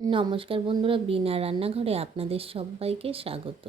নমস্কার বন্ধুরা, বিনা রান্নাঘরে আপনাদের সবাইকে স্বাগত।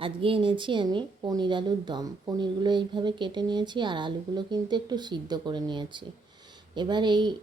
আজকে এনেছি আমি পনির আলুর দম। পনিরগুলো এইভাবে কেটে নিয়েছি আর আলুগুলো কিন্তু একটু সিদ্ধ করে নিয়েছি। এবার এই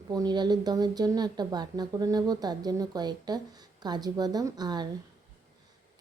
পনির আলুর দমের জন্য একটা বাটনা করে নেব। তার জন্য কয়েকটা কাজু বাদাম আর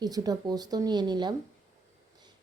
কিছুটা পোস্ত নিয়ে নিলাম।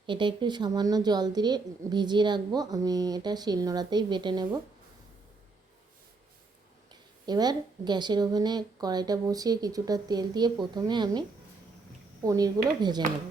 এটা একটু সামান্য জল দিয়ে ভিজিয়ে রাখব। আমি এটা শিলনোড়াতেই বেটে নেব। এবার গ্যাসের ওভেনে কড়াইটা বসিয়ে কিছুটা তেল দিয়ে প্রথমে আমি পনিরগুলো ভেজে নেব।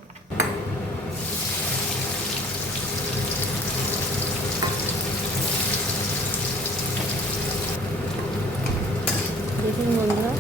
দেখুন বন্ধুরা,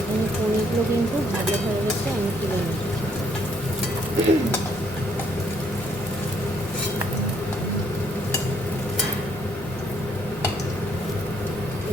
এখানে পনিরগুলো কিন্তু ভালো হয়ে গেছে, আমি তুলে নিচ্ছি।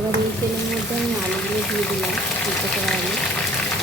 এবার এই তেলের মধ্যে আমি আলুগুলো দিয়ে দিলাম সিদ্ধ করা আলু।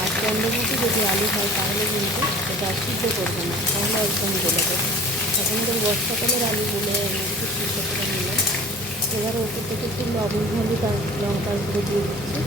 আর চন্দ্রমুখী যদি আলু হয়, তাহলে কিন্তু এটা সিদ্ধ করবে না, তাহলে একদম গলে যাবে। এখন তো বর্ষাকালের আলুগুলো আমি একটু সিদ্ধ করে নিলাম। এবার ওপর থেকে একটু লবণ, হলুদ লঙ্কার গুঁড়ো দিয়ে দিচ্ছি।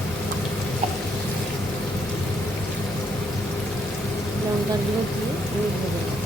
লঙ্কার গুঁড়ো দিয়ে আমি ভেজে নেব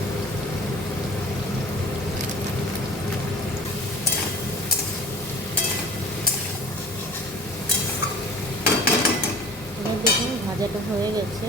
এবার ভাজাটা হয়ে গেছে,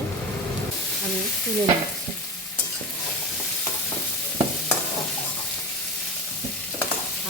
আমি তুলে নিচ্ছি।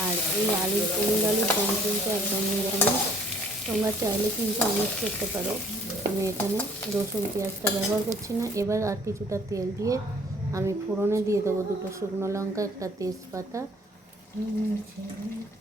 আর এই আলুর পনির, আলুর দম কিন্তু একদম নিরামিষ। তোমরা চাইলে কিন্তু আমিষ করতে পারো। আমি এখানে রসুন, পেঁয়াজটা ব্যবহার করছি না। এবার আর কিছুটা তেল দিয়ে আমি ফোড়নে দিয়ে দেবো দুটো শুকনো লঙ্কা, একটা তেজপাতা,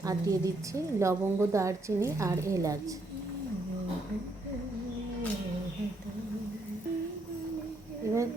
আর দিয়ে দিচ্ছি লবঙ্গ, দারচিনি আর এলাচ।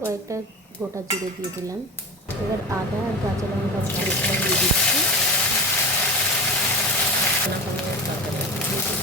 কয়েকটা গোটা জিরে দিয়ে দিলাম। এবার আদা আর কাঁচা লঙ্কা পেস্টটা দিয়ে দিচ্ছি।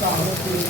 টমেটো দিয়ে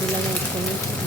দিলাম এক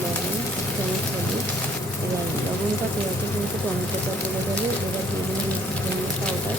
লবণ চামচ হলুদ। এবার লবণটা পেঁয়াজে কিন্তু টমেটোটা বলে গেলে এবার দিয়ে দিলাম একটু ধনে পাউডার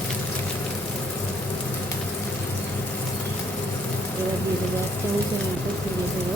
এবার দিয়ে দেবো এক চামচের মতো দেবো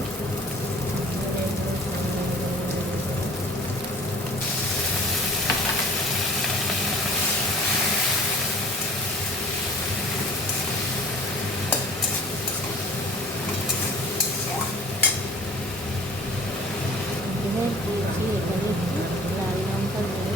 এবার দিয়েছি এখানে একটু লাল লঙ্কার গুঁড়ো।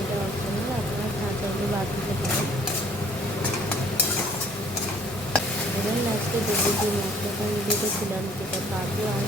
এটা অপশনাল আপনারা না চাইলে বাদ দিতে পারেন। এবার লাস্টে দেবো যে মশলাটা আমি বেঁধেছিলাম যেটা কাজু আর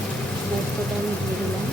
পোস্তটা আমি দিয়ে দিলাম।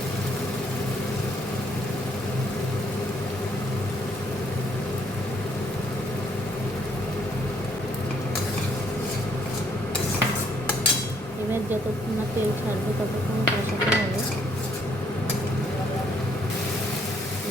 যতক্ষণ না তেল ছাড়বে ততক্ষণ কষাতে হবে।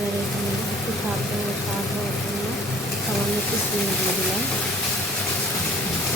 এবার একটু স্বাদ স্বাদ হওয়ার জন্য সামান্য একটু চিনি দিয়ে দিলাম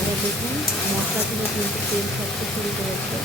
এবার দেখুন মশলা থেকে কিন্তু তেল ছাড়তে শুরু করেছে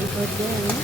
এই পর্যায়ে আমি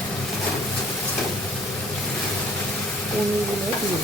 পনিরগুলো দিয়ে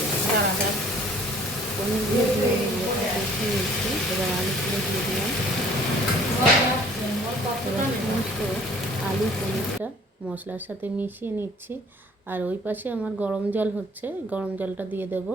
নিচ্ছি এবার আলুগুলো দিয়ে দিলাম এবার সমস্ত আলু পনিরটা মশলার সাথে মিশিয়ে নিচ্ছি। আর ওই পাশে আমার গরম জল হচ্ছে, গরম জলটা দিয়ে দেব।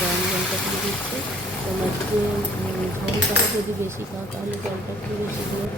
গরম জলটা দিয়ে দিচ্ছি। তোমরা যদি ঝোলটা যদি বেশি খাও, তাহলে জলটা একটু বেশি দেবো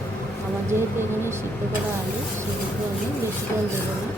আমার যেহেতু এখানে সিদ্ধ করা আলু, সেহেতু আমি বেশি জল দেবো না।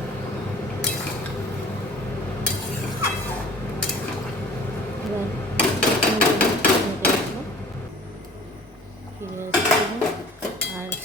ফিরে আসছি। আর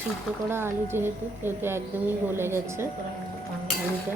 সিদ্ধ করা আলু যেহেতু, সেহেতু একদমই গলে গেছে আলুটা।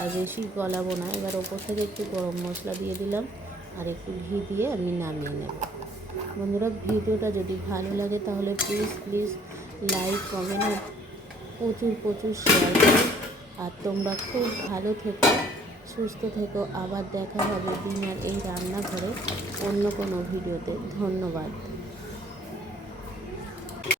আর বেশি গলাবো না, এবার ওপর থেকে একটু গরম মশলা দিয়ে দিলাম আর একটু ঘি দিয়ে আমি নামিয়ে নেব। বন্ধুরা, ভিডিওটা যদি ভালো লাগে তাহলে প্লিজ প্লিজ লাইক কমেন্ট আর প্রচুর প্রচুর শেয়ার করো। আর তোমরা খুব ভালো থেকো, সুস্থ থেকো। আবার দেখা হবে দিনার এই রান্নাঘরে অন্য কোনো ভিডিওতে। ধন্যবাদ।